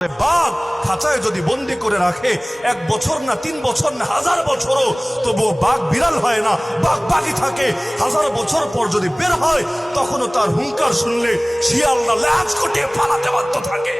বাঘ খাঁচায় যদি বন্দি করে রাখে, এক বছর না তিন বছর না হাজার বছরও, তবুও বাঘ বিড়াল হয় না, বাঘ বাঘই থাকে। হাজার বছর পর যদি বের হয়, তখনও তার হুঙ্কার শুনলে শিয়ালরা ল্যাজ কোটে পালাতে বাধ্য থাকে।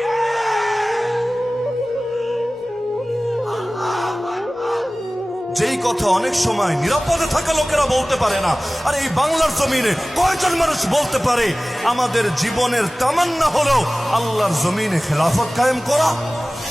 যেই কথা অনেক সময় নিরাপদে থাকা লোকেরা বলতে পারে না। আর এই বাংলার জমিনে কয়জন মানুষ বলতে পারে, আমাদের জীবনের তামান্না হলো আল্লাহর জমিনে খেলাফত কায়েম করা।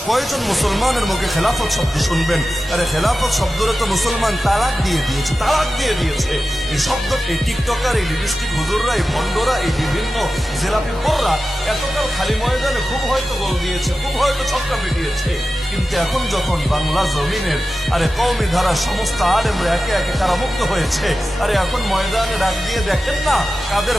কয়েকজন মুসলমানের মুখে খেলাফত শব্দ শুনবেন? আরে খেলাফত শব্দরে তো মুসলমান তালাক দিয়ে দিয়েছে, তালাক দিয়ে দিয়েছে। এই শব্দ, এই টিকটকার, এই লিপস্টিক হুজুররা, এই ভণ্ডরা, এই বিভিন্ন জেলাপি পররা এতকাল খালি ময়দানে খুব হয়তো গোল দিয়েছে, খুব হয়তো ছক্কা পিটিয়েছে। কিন্তু এখন যখন বাংলা জমিনের, আরে কৌমি ধারা সমস্ত আলেমরা একে একে কারামুক্ত হয়েছে, আরে এখন ময়দানে ডাক দিয়ে দেখেন না কাদের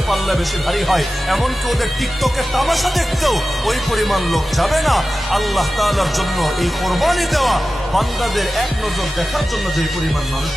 পাল্লা বেশি ভারী হয়। এমনকি ওদের টিকটকে তামাশা দেখতেও ওই পরিমাণ লোক যাবে না। আল্লাহ তালার জন্য এই কোরবানি দেওয়া বান্দাদের এক নজর দেখার জন্য যে পরিমাণ মানুষ